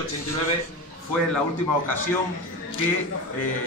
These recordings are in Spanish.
1989 fue la última ocasión que eh,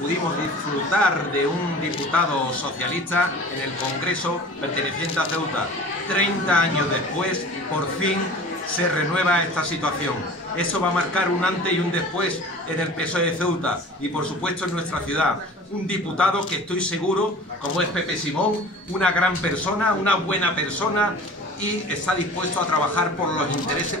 pudimos disfrutar de un diputado socialista en el Congreso perteneciente a Ceuta. 30 años después, por fin se renueva esta situación. Eso va a marcar un antes y un después en el PSOE de Ceuta y por supuesto en nuestra ciudad. Un diputado que estoy seguro, como es Pepe Simón, una gran persona, una buena persona y está dispuesto a trabajar por los intereses,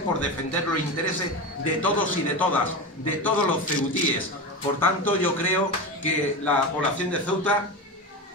por defender los intereses de todos y de todas, de todos los ceutíes. Por tanto, yo creo que la población de Ceuta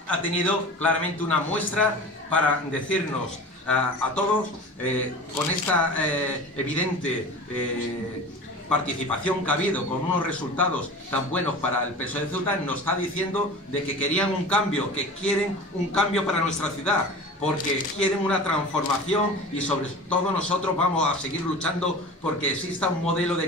ha tenido claramente una muestra para decirnos a, todos eh, con esta eh, evidente eh, participación que ha habido con unos resultados tan buenos para el PSOE de Ceuta nos está diciendo de que querían un cambio, que quieren un cambio para nuestra ciudad, porque quieren una transformación y sobre todo nosotros vamos a seguir luchando porque exista un modelo de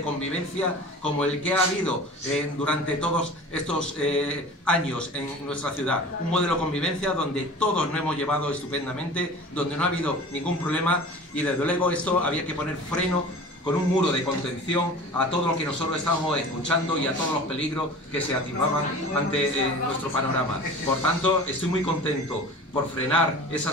convivencia como el que ha habido durante todos estos eh, años en nuestra ciudad. Un modelo de convivencia donde todos nos hemos llevado estupendamente, donde no ha habido ningún problema y desde luego esto había que poner freno con un muro de contención a todo lo que nosotros estábamos escuchando y a todos los peligros que se activaban ante eh, nuestro panorama. Por tanto, estoy muy contento por frenar esa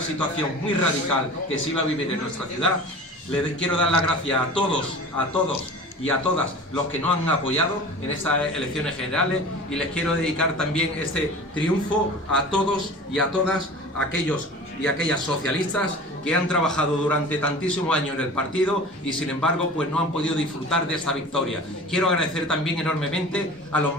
situación muy radical que se iba a vivir en nuestra ciudad. Le quiero dar las gracias a todos, a todos y a todas los que nos han apoyado en estas elecciones generales y les quiero dedicar también este triunfo a todos y a todas aquellos y aquellas socialistas que han trabajado durante tantísimos años en el partido y sin embargo pues no han podido disfrutar de esta victoria. Quiero agradecer también enormemente a los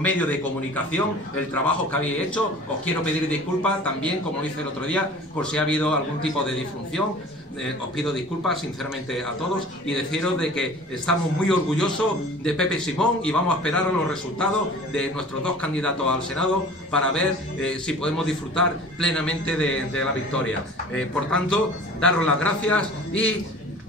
medios de comunicación el trabajo que habéis hecho. Os quiero pedir disculpas también, como lo hice el otro día, por si ha habido algún tipo de disfunción. Eh, os pido disculpas sinceramente a todos y deciros de que estamos muy orgullosos de Pepe Simón y vamos a esperar a los resultados de nuestros dos candidatos al Senado para ver eh, si podemos disfrutar plenamente de, la victoria. Eh, por tanto, daros las gracias y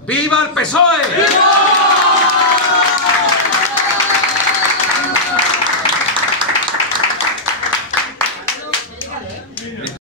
¡Viva el PSOE!